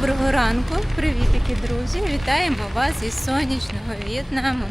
Доброго ранку, привітики, друзі! Вітаємо вас із сонячного В'єтнаму.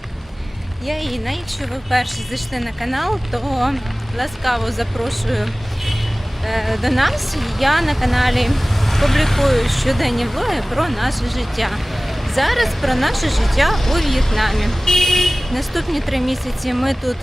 Я Інна. Якщо ви вперше зайшли на канал, то ласкаво запрошую е, до нас. Я на каналі публікую щоденні влоги про наше життя. Зараз про наше життя у В'єтнамі. Наступні три місяці ми тут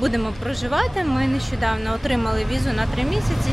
будемо проживати. Ми нещодавно отримали візу на три місяці.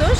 Тож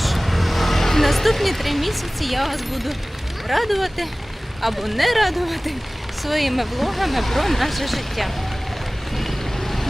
наступні три місяці я вас буду радувати або не радувати своїми влогами про наше життя.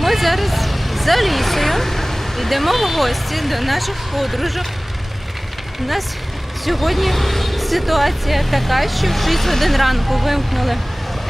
Ми зараз за лісою йдемо в гості до наших подружок. У нас сьогодні ситуація така, що в 6 годин ранку вимкнули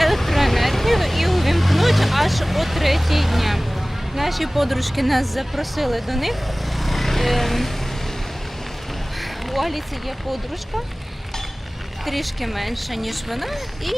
електроенергію і увімкнуть аж о 3 дня. Наші подружки нас запросили до них. Ем, У Аліці є подружка, трішки менша, ніж вона, і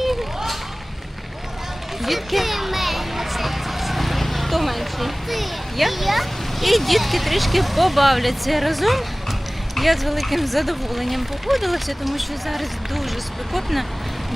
дітки хто менший? Я? І дітки трішки побавляться разом. Я з великим задоволенням погодилася, тому що зараз дуже спекотно,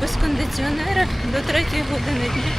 без кондиціонера до 3 години дня.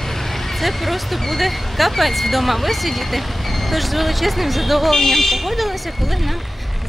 Це просто буде капець вдома висидіти. Тож з величезним задоволенням погодилася, коли нам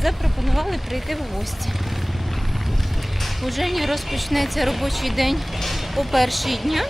запропонували прийти в гості. У Жені розпочнеться робочий день о першій дня,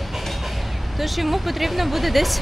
тож йому потрібно буде десь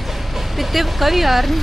піти в кав'ярню,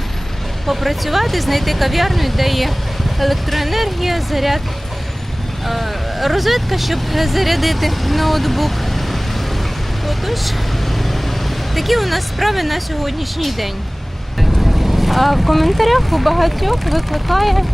попрацювати, знайти кав'ярню, де є електроенергія, заряд, е, розетка, щоб зарядити ноутбук. Отож, такі у нас справи на сьогоднішній день. А в коментарях у багатьох викликає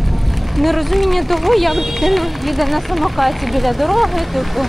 нерозуміння того, як дитина їде на самокаті біля дороги, типу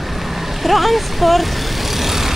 транспорт,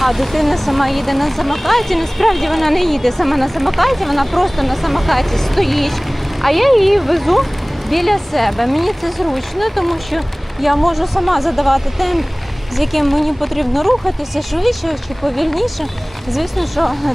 а дитина сама їде на самокаті. Насправді вона не їде сама на самокаті, вона просто на самокаті стоїть. А я її везу біля себе. Мені це зручно, тому що я можу сама задавати темп, з яким мені потрібно рухатися швидше чи повільніше. Звісно, що е,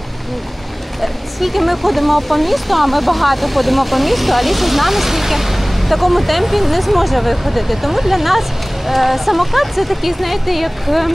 скільки ми ходимо по місту, а ми багато ходимо по місту, а Аліса з нами скільки в такому темпі не зможе виходити. Тому для нас е, самокат це такий, знаєте, як е,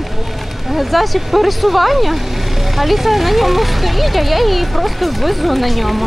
засіб пересування. Аліса на ньому стоїть, а я її просто везу на ньому.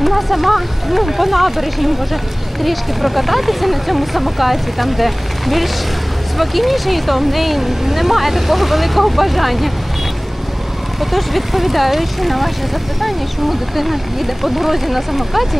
Вона сама ну, по набережні може трішки прокататися на цьому самокаті, там де більш спокійніше, і то в неї немає такого великого бажання. Отож, відповідаючи на ваше запитання, чому дитина їде по дорозі на самокаті,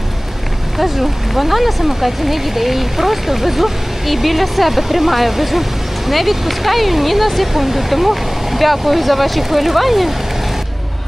кажу, вона на самокаті не їде, я її просто везу і біля себе тримаю, везу. Не відпускаю ні на секунду. Тому дякую за ваші хвилювання.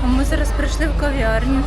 Ми зараз прийшли в кав'ярню,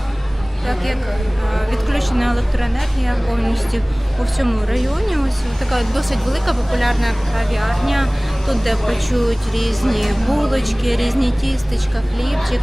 так як е, відключена електроенергія повністю по всьому районі. Ось така досить велика популярна кав'ярня. Тут де печуть різні булочки, різні тістечка, хлібчик.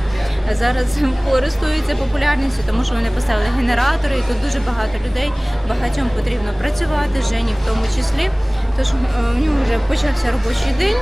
Зараз користуються популярністю, тому що вони поставили генератори, і тут дуже багато людей. Багатьом потрібно працювати, Жені в тому числі. Тож е, в нього вже почався робочий день.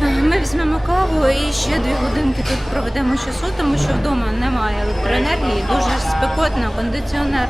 Ми візьмемо каву і ще дві годинки тут проведемо часу, тому що вдома немає електроенергії, дуже спекотно, кондиціонер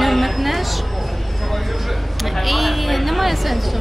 не вмикнеш. І немає сенсу.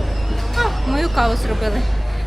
А, мою каву зробили.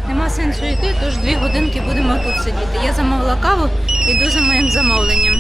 Нема сенсу йти, тож дві годинки будемо тут сидіти. Я замовила каву, іду за моїм замовленням.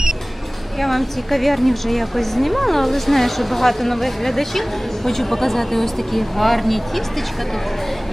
Я вам ці кав'ярні вже якось знімала, але знаю, що багато нових глядачів. Хочу показати ось такі гарні тістечка тут,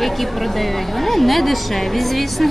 які продають. Вони не дешеві, звісно,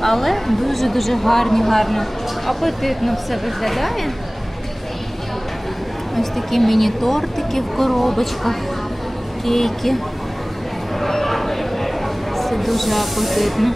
але дуже-дуже гарні, гарно. Апетитно все виглядає. Ось такі міні-тортики в коробочках, кейки. Все дуже апетитно.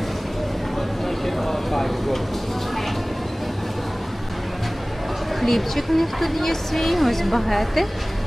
Хлібчик у них тут є свій, ось багети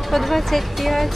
по 25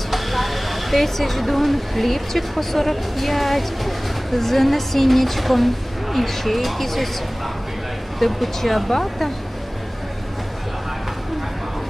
тисяч дун, хлібчик по 45 з насіннячком. І ще якісь ось типу чиабата.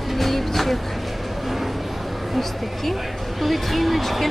Хлібчик. Ось такі плетіночки.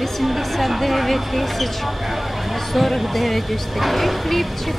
89 тисяч. 49 ось такий хлібчик.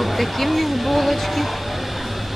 Ось такі в них булочки.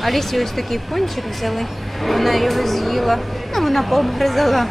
Алісі ось такий пончик взяли. Вона його з'їла. Ну, вона погризала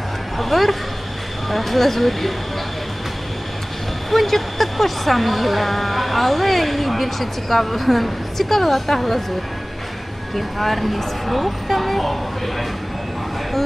верх е, глазурь. Пончик також сам їла, але їй більше цікав... цікавила та глазурь. Такі гарні з фруктами.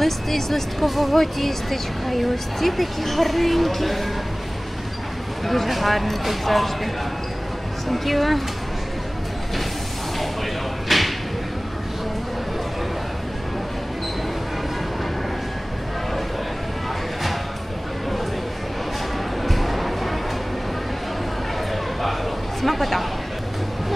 Листи з листкового тістечка. І ось ці такі гарненькі. Дуже гарні тут завжди. Thank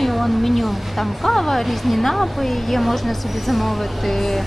І он меню там кава, різні напої, є, можна собі замовити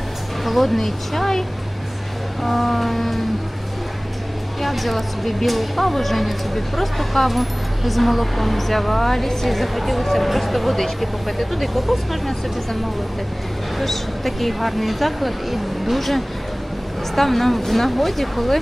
холодний чай. Ем, Я взяла собі білу каву, Женя собі просто каву з молоком взяла, а Алісі захотілося просто водички попити. Туди кокос можна собі замовити. Тож такий гарний заклад і дуже став нам в нагоді, коли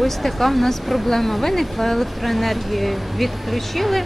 ось така в нас проблема виникла. Електроенергію відключили,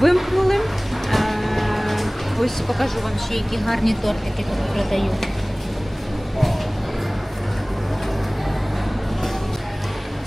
вимкнули. Ось покажу вам ще які гарні тортики тут продають.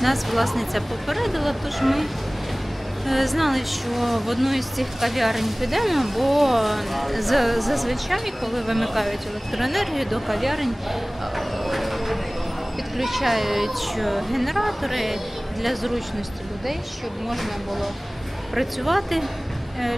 Нас власниця попередила, тож ми е, знали, що в одну із цих кав'ярень підемо, бо зазвичай, коли вимикають електроенергію, до кав'ярень е, підключають е, генератори для зручності людей, щоб можна було працювати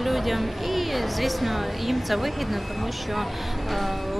людям. І, звісно, їм це вигідно, тому що е,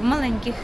в маленьких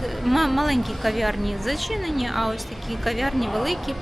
маленькі кав'ярні зачинені, а ось такі кав'ярні великі,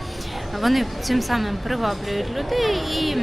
вони цим самим приваблюють людей і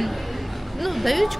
ну, дають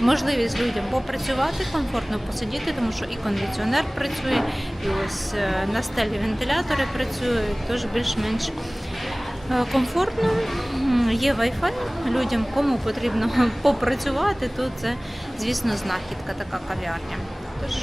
можливість людям попрацювати, комфортно посидіти, тому що і кондиціонер працює, і ось е, на стелі вентилятори працюють, тож більш-менш е, комфортно. Є Wi-Fi людям, кому потрібно попрацювати, то це, звісно, знахідка така кав'ярня. Тож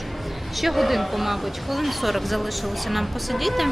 ще годинку, мабуть, хвилин 40 залишилося нам посидіти,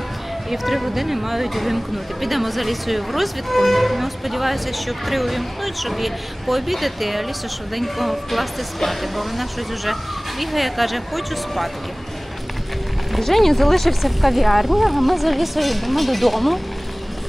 і в три години мають увімкнути. Підемо за лісою в розвідку. Ну, сподіваюся, що в три увімкнуть, щоб її пообідати, а лісу швиденько вкласти спати, бо вона щось уже бігає, каже, хочу спадки. Женя залишився в кав'ярні, а ми за лісою йдемо додому.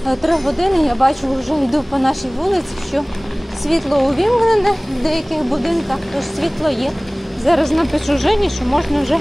Е, Три години я бачу, вже йду по нашій вулиці, що світло увімкнене в деяких будинках, тож світло є. Зараз напишу Жені, що можна вже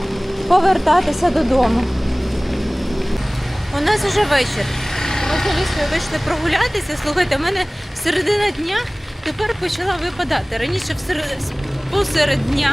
повертатися додому. У нас вже вечір. Ми з Алісою вийшли прогулятися. Слухайте, в мене середина дня тепер почала випадати. Раніше посеред дня,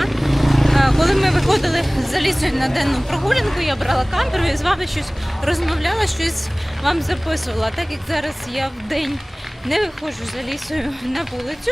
коли ми виходили з Алісою на денну прогулянку, я брала камеру і з вами щось розмовляла, щось вам записувала. Так як зараз я в день не виходжу з Алісою на вулицю.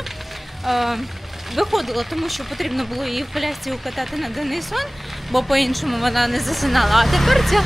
е, Виходила, тому що потрібно було її в колясці укатати на денний сон, бо по-іншому вона не засинала. А тепер ця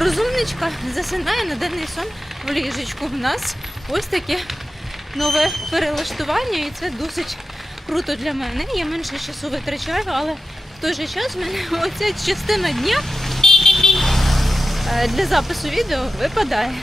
розумничка засинає на денний сон в ліжечку. У нас ось таке нове перелаштування, і це досить круто для мене. Я менше часу витрачаю, але в той же час в мене оця частина дня е, для запису відео випадає.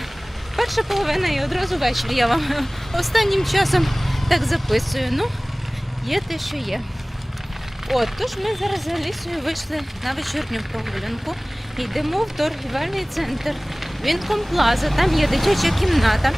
Перша половина і одразу вечір. Я вам останнім часом так записую. Ну, є те, що є. От, тож ми зараз з Алісою вийшли на вечірню прогулянку. Йдемо в торгівельний центр. Вінком Плаза, там є дитяча кімната.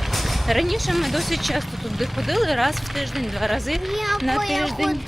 Раніше ми досить часто туди ходили, раз в тиждень, два рази Я на тиждень.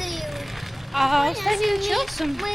А останнім часом Ми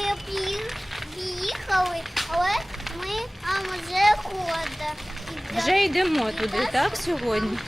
приїхали, але ми а вже хода. вже йдемо туди, так, сьогодні.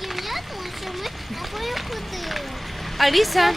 Аліса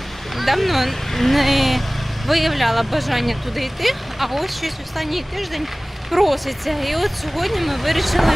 давно не виявляла бажання туди йти, а ось щось останній тиждень проситься. І от сьогодні ми вирішили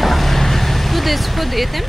туди сходити.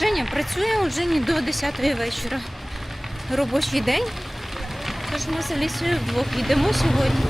Женя працює у Жені до 10 вечора. Робочий день. Тож ми з Алісою вдвох йдемо сьогодні.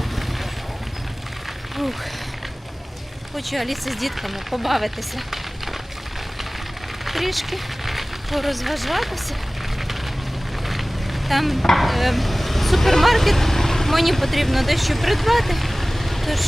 Ух. Хочу Аліса з дітками побавитися. Трішки порозважатися. Там е, супермаркет, мені потрібно дещо придбати. Тож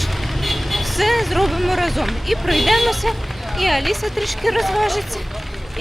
все зробимо разом. І пройдемося, і Аліса трішки розважиться.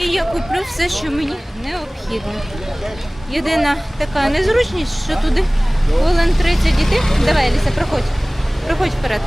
І я куплю все, що мені необхідно. Єдина така незручність, що туди хвилин 30 дітей. Давай, Аліса, проходь. Проходь вперед.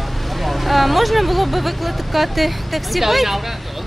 Е, Можна було би викликати таксі байк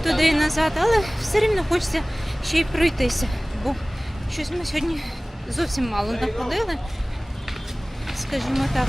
туди і назад, але все рівно хочеться ще й пройтися, бо щось ми сьогодні зовсім мало находили, скажімо так.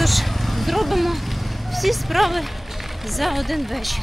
Тож зробимо всі справи за один вечір.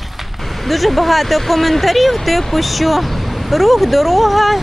Дуже багато коментарів, типу, що рух, дорога,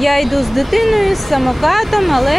я йду з дитиною, з самокатом, але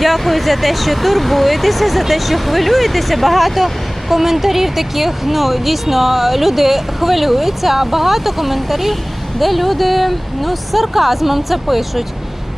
дякую за те, що турбуєтеся, за те, що хвилюєтеся. Багато коментарів таких, ну дійсно люди хвилюються, а багато коментарів, де люди ну, з сарказмом це пишуть.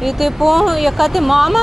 І типу, яка ти мама,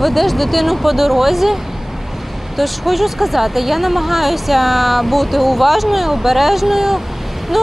ведеш дитину по дорозі. Тож хочу сказати, я намагаюся бути уважною, обережною. Ну,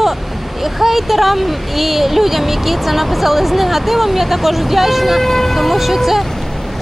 хейтерам і людям, які це написали з негативом, я також вдячна, тому що це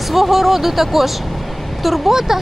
свого роду також турбота.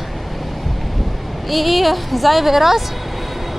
І зайвий раз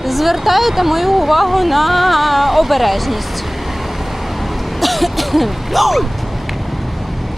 звертаєте мою увагу на обережність.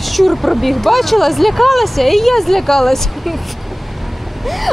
Щур пробіг, бачила, злякалася, і я злякалася.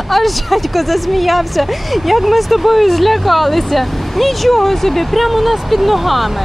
Аж дядько засміявся, як ми з тобою злякалися. Нічого собі, прямо у нас під ногами.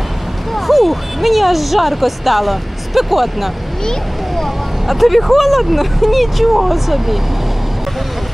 Фух, мені аж жарко стало, спекотно. А тобі холодно? Нічого собі.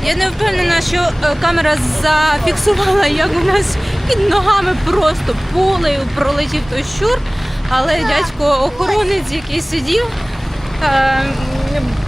Я не впевнена, що е, камера зафіксувала, як у нас під ногами просто полею пролетів той щур, але дядько охоронець, який сидів,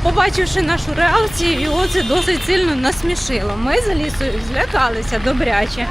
побачивши нашу реакцію, його це досить сильно насмішило. Ми за лісою злякалися добряче.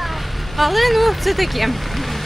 Але ну це таке.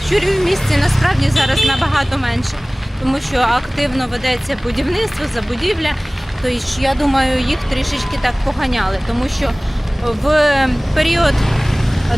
Щурів в місті насправді зараз набагато менше, тому що активно ведеться будівництво, забудівля. Тобто, я думаю, їх трішечки так поганяли, тому що в період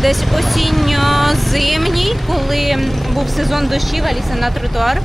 десь осінньо-зимній, коли був сезон дощів, Аліса на тротуар,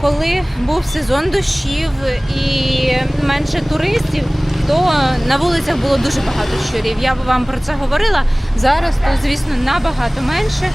коли був сезон дощів і менше туристів, то на вулицях було дуже багато щурів. Я вам про це говорила. Зараз то, звісно, набагато менше.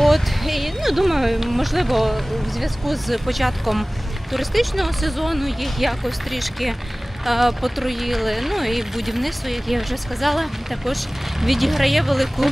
От і ну думаю, можливо, в зв'язку з початком туристичного сезону їх якось трішки е, потруїли. Ну і будівництво, як я вже сказала, також відіграє велику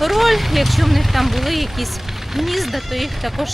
роль. Якщо в них там були якісь гнізда, то їх також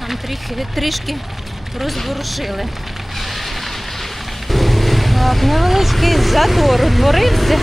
там трішки, трішки розворушили. Так, невеличкий затор утворився.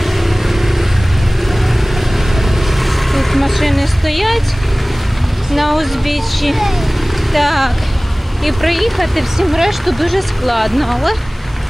Тут машини стоять на узбіччі. Так. І проїхати всім решту дуже складно, але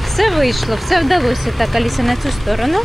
все вийшло, все вдалося. Так, Аліса на цю сторону.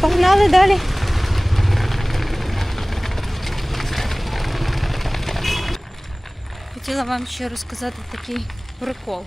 Погнали далі. Хотіла вам ще розказати такий прикол.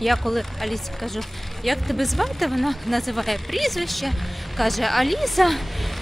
Я коли Алісі кажу, як тебе звати, вона називає прізвище, каже Аліса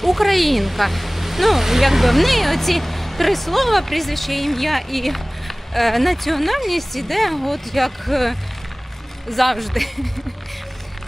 Українка. Ну, якби в неї оці три слова, прізвище, ім'я і е, національність іде, от як е, завжди.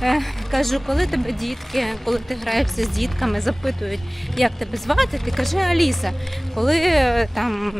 Е, Кажу, коли тебе дітки, коли ти граєшся з дітками, запитують, як тебе звати, ти кажи Аліса. Коли е, там,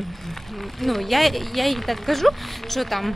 ну я, я їй так кажу, що там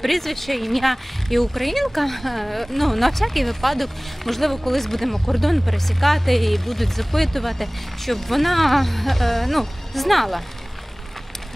прізвище, ім'я і українка, е, ну на всякий випадок, можливо, колись будемо кордон пересікати і будуть запитувати, щоб вона е, ну, знала.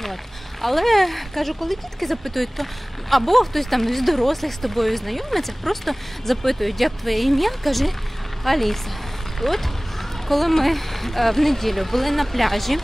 От. Але кажу, коли дітки запитують, то або хтось там з дорослих з тобою знайомиться, просто запитують, як твоє ім'я, кажи Аліса. От коли ми е, в неділю були на пляжі,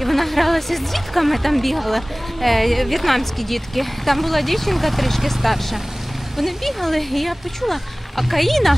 і вона гралася з дітками, там бігали е, в'єтнамські дітки. Там була дівчинка трішки старша. Вони бігали, і я почула Акаїна.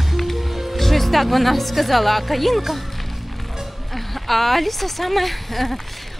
Щось так вона сказала, Акаїнка. А Аліса саме е,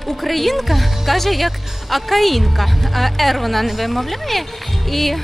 українка каже як Акаїнка. А Р вона не вимовляє. І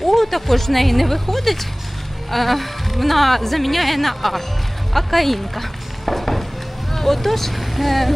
У також в неї не виходить. Е, Вона заміняє на А. Акаїнка. Отож. Е,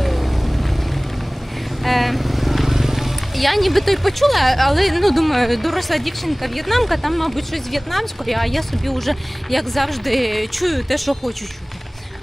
я нібито й почула, але ну думаю, доросла дівчинка в'єтнамка, там, мабуть, щось в'єтнамською, а я собі вже, як завжди, чую те, що хочу чути.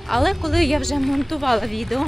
Але коли я вже монтувала відео,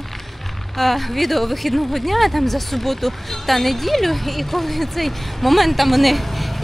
е, відео вихідного дня там за суботу та неділю, і коли цей момент там вони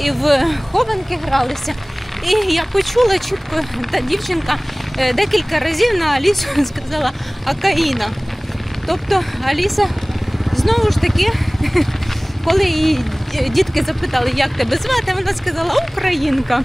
і в хованки гралися, і я почула чітко, та дівчинка е, декілька разів на Алісу сказала Акаїна. Тобто Аліса знову ж таки, коли її дітки запитали, як тебе звати, вона сказала Українка.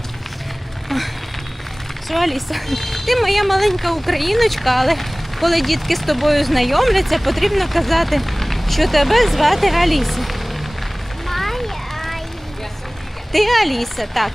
Що Аліса, ти моя маленька україночка, але коли дітки з тобою знайомляться, потрібно казати, що тебе звати Аліса. Май Аліса. Ти Аліса, так.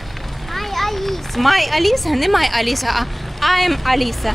Май Аліса. Май Аліса, не Май Аліса, а I'm Аліса.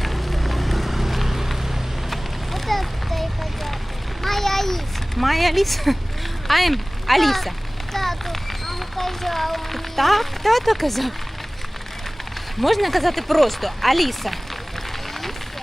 Оце ти казати. Май Аліса. Май Аліса. I'm Аліса. Тату, мам казала. Так, тато казав. Можна казати просто Аліса.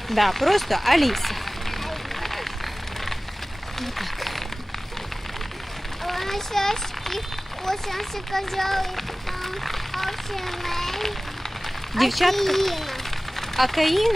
Да, просто Аліса. Вона щастя, косянці казали, там, Оксіней. Дівчатка. Афіїна. Акаїн.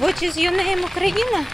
What is your name Україна?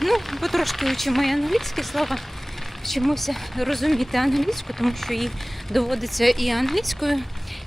Ну, потрошки вчимо і англійські слова. Вчимося розуміти англійську, тому що їй доводиться і англійською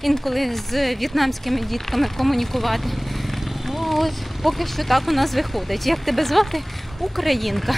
інколи з в'єтнамськими дітками комунікувати. Ось, поки що так у нас виходить. Як тебе звати? Українка.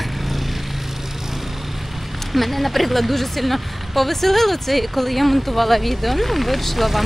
Мене, наприклад, дуже сильно повеселило це, коли я монтувала відео. Ну, вирішила вам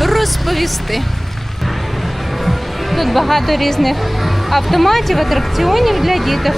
розповісти. Тут багато різних автоматів, атракціонів для діток.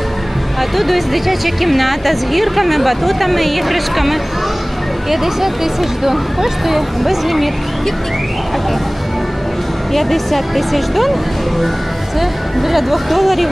А тут ось дитяча кімната з гірками, батутами, іграшками. 50 тисяч дон коштує безліміт. Окей. 50 тисяч дон. Це біля 2 доларів.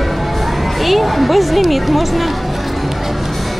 І безліміт. Можна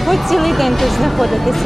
хоч цілий день тут знаходитися.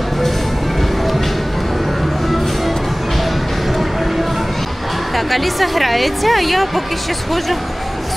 Так, Аліса грається, а я поки що схожу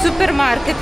супермаркет.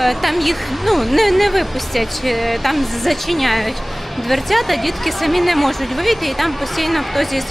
Е, Там їх ну, не, не випустять, е, там зачиняють дверцята, дітки самі не можуть вийти, і там постійно хтось із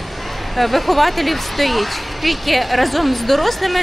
е, вихователів стоїть. Тільки разом з дорослими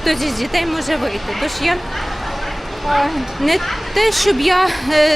хтось із дітей може вийти. Тож я не те, щоб я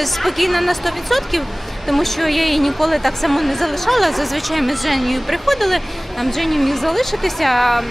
спокійна на 100%, тому що я її ніколи так само не залишала. Зазвичай ми з Женією приходили, там Жені міг залишитися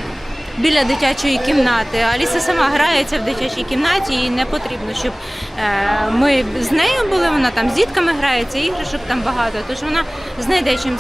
біля дитячої кімнати. Аліса сама грається в дитячій кімнаті, і не потрібно, щоб е, ми з нею були. Вона там з дітками грається, іграшок там багато. Тож вона знайде чим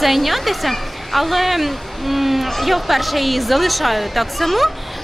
зайнятися. Але я вперше її залишаю так само.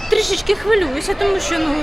Трішечки хвилююся, тому що ну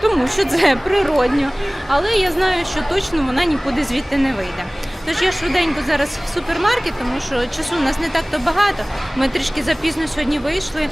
тому що це природньо. Але я знаю, що точно вона нікуди звідти не вийде. Тож я швиденько зараз в супермаркет, тому що часу в нас не так то багато. Ми трішки запізно сьогодні вийшли.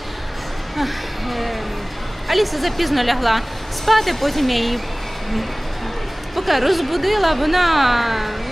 Е, Аліса запізно лягла спати, потім я її поки розбудила, вона,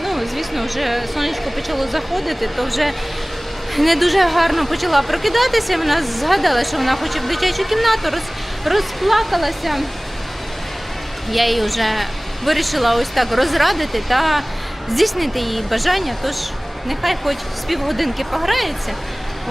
ну, звісно, вже сонечко почало заходити, то вже не дуже гарно почала прокидатися. Вона згадала, що вона хоче в дитячу кімнату, роз, розплакалася. Я її вже вирішила ось так розрадити та здійснити її бажання, тож нехай хоч з півгодинки пограється.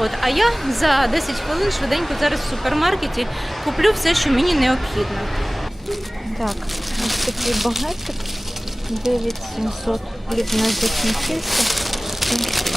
От, а я за 10 хвилин швиденько зараз в супермаркеті куплю все, що мені необхідно. Так, ось такий багатик 9700 хлібна закінчився.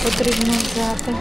Потрібно взяти.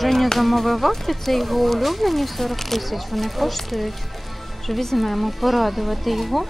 Женя замовив вафлі, це його улюблені 40 тисяч. Вони коштують. Що візьмемо порадувати його.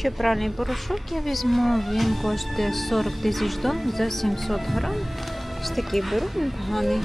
Ще пральний порошок я візьму. Він коштує 40 тисяч дон за 700 грам. Ось такий беру, він поганий.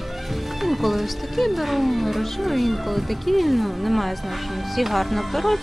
Інколи ось такий беру, рожу, інколи такий, ну немає значення. Всі гарно беруть,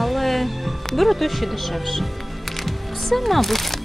але беру той, що дешевше. Все, мабуть.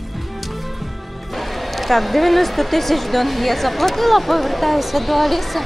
Так, 90 тисяч дон я заплатила, повертаюся до Аліси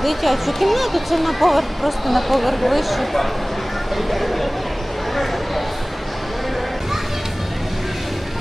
в дитячу кімнату. Це на поверх, просто на поверх вище.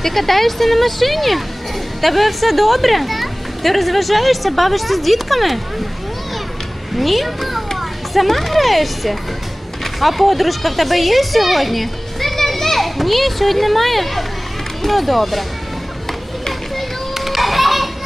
Ти катаєшся на машині? Тебе все добре? Ти розважаєшся, бавишся з дітками? Ні? Мама. Сама граєшся? А подружка в тебе є сьогодні? Ні, сьогодні немає. Ну добре.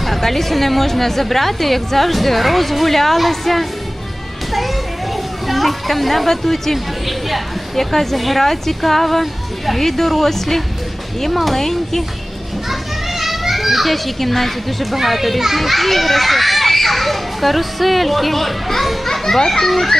Так, Алісу не можна забрати, як завжди, розгулялася. У них там на батуті якась гра цікава. І дорослі, і маленькі. В дитячій кімнаті дуже багато різних іграшок. карусельки, батути.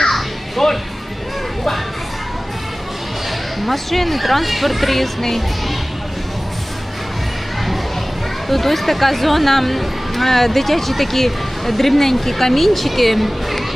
Машини, транспорт різний. Тут ось така зона, дитячі такі дрібненькі камінчики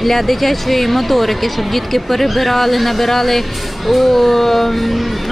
для дитячої моторики, щоб дітки перебирали, набирали у,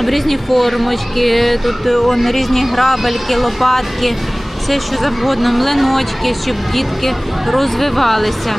в різні формочки, тут он, різні грабельки, лопатки, все що завгодно, млиночки, щоб дітки розвивалися.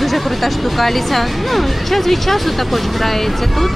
Дуже крута штука. Аліса ну, час від часу також грається тут.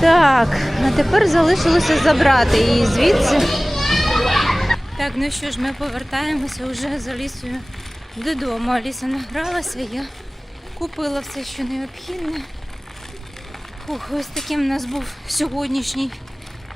Так, а тепер залишилося забрати її звідси. Так, ну що ж, ми повертаємося вже з Алісою додому. Аліса награлася, я купила все, що необхідне. Ух, ось таким у нас був сьогоднішній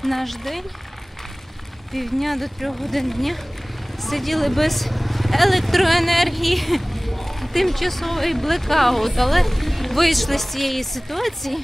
наш день. Півдня до трьох годин дня. Сиділи без електроенергії. Тимчасовий блекаут, але вийшли з цієї ситуації.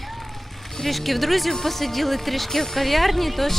Трішки в друзів посиділи, трішки в кав'ярні, тож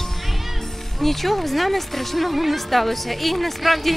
нічого з нами страшного не сталося. І насправді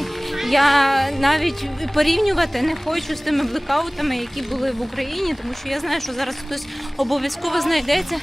я навіть порівнювати не хочу з тими блекаутами, які були в Україні, тому що я знаю, що зараз хтось обов'язково знайдеться,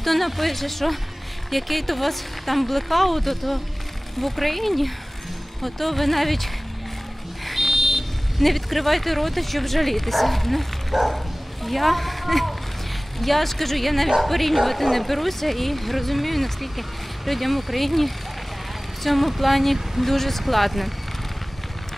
хто напише, що який то у вас там блекаут, ото в Україні, ото ви навіть не відкривайте рота, щоб жалітися. Ну, я я ж кажу, я навіть порівнювати не беруся і розумію, наскільки людям в Україні в цьому плані дуже складно.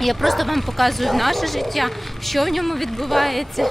Я просто вам показую наше життя, що в ньому відбувається.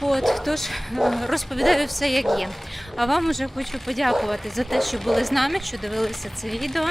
От, тож е, розповідаю все, як є. А вам уже хочу подякувати за те, що були з нами, що дивилися це відео,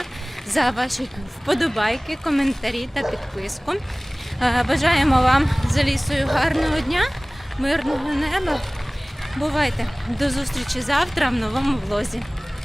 за ваші вподобайки, коментарі та підписку. Е, Бажаємо вам з Алісою гарного дня, мирного неба. Бувайте! До зустрічі завтра в новому влозі.